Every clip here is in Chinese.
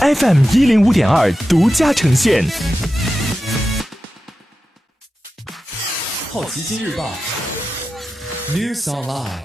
FM 一零五点二独家呈现。好奇心日报 News Online。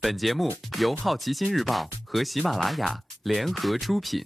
本节目由好奇心日报和喜马拉雅联合出品。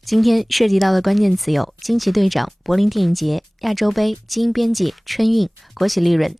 今天涉及到的关键词有：惊奇队长、柏林电影节、亚洲杯、基因编辑、春运、国企利润。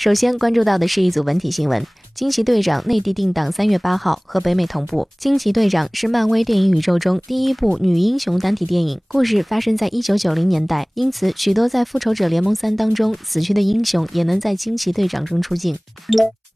首先关注到的是一组文体新闻。惊奇队长内地定档三月八号，和北美同步。惊奇队长是漫威电影宇宙中第一部女英雄单体电影，故事发生在一九九零年代，因此许多在复仇者联盟三当中死去的英雄也能在惊奇队长中出镜。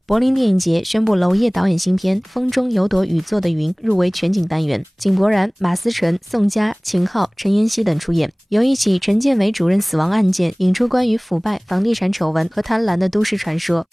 柏林电影节宣布，娄烨导演新片《风中有朵雨做的云》入围全景单元，井柏然、马思纯、宋佳、秦昊、陈妍希等出演。由一起陈建伟主任死亡案件引出关于腐败、房地产丑闻和贪婪的都市传说。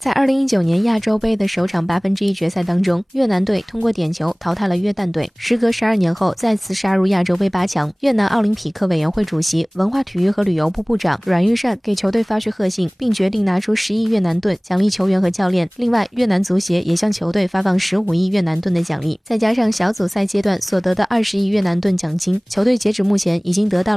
在二零一九年亚洲杯的首场八分之一决赛当中，越南队通过点球淘汰了约旦队，时隔十二年后再次杀入亚洲杯八强。越南奥林匹克委员会主席、文化体育和旅游部部长阮玉善给球队发去贺信，并决定拿出十亿越南盾奖励球员和教练。另外，越南足协也向球队发放十五亿越南盾的奖励，再加上小组赛阶段所得的二十亿越南盾奖金，球队截止目前已经得到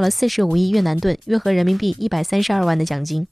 了四十五亿越南盾，约合人民币一百三十二万的奖金。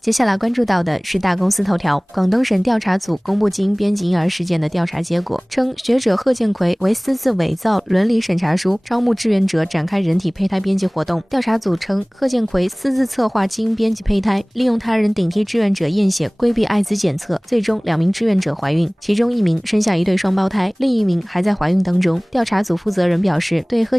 接下来关注到的是大公司头条。广东省调查组公布基因编辑婴儿事件的调查结果，称学者贺建奎为私自伪造伦理审查书，招募志愿者展开人体胚胎编辑活动。调查组称，贺建奎私自策划基因编辑胚胎，利用他人顶替志愿者验血，规避艾滋检测，最终两名志愿者怀孕，其中一名生下一对双胞胎，另一名还在怀孕当中。调查组负责人表示，对贺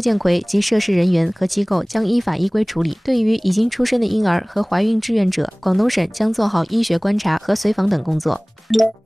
建奎及涉事人员和机构将依法依规处理。对于已经出生的婴儿和怀孕志愿者，广东。省将做好医学观察和随访等工作。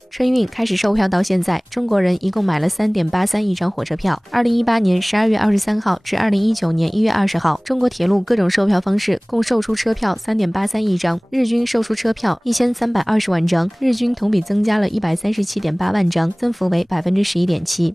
春运开始售票到现在，中国人一共买了三点八三亿张火车票。二零一八年十二月二十三号至二零一九年一月二十号，中国铁路各种售票方式共售出车票三点八三亿张，日均售出车票一千三百二十万张，日均同比增加了一百三十七点八万张，增幅为百分之十一点七。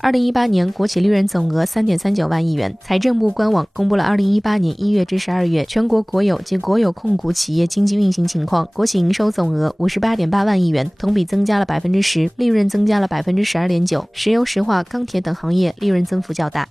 二零一八年国企利润总额三点三九万亿元。财政部官网公布了二零一八年一月至十二月全国国有及国有控股企业经济运行情况。国企营收总额五十八点八万亿元，同比增加了百分之十，利润增加了百分之十二点九。石油石化、钢铁等行业利润增幅较大。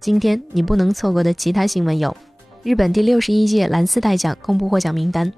今天你不能错过的其他新闻有：日本第六十一届蓝丝带奖公布获奖名单；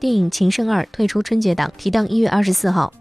电影《情圣二》退出春节档，提档一月二十四号；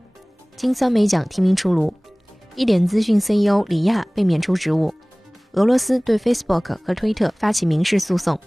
金酸梅奖提名出炉。一点资讯 CEO 李亚被免除职务，俄罗斯对 Facebook 和推特发起民事诉讼，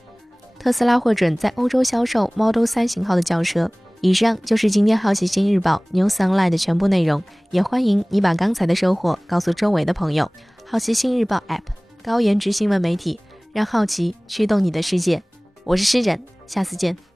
特斯拉获准在欧洲销售 Model 3型号的轿车。以上就是今天好奇心日报 New Sunlight 的全部内容，也欢迎你把刚才的收获告诉周围的朋友。好奇心日报 App 高颜值新闻媒体，让好奇驱动你的世界。我是诗人，下次见。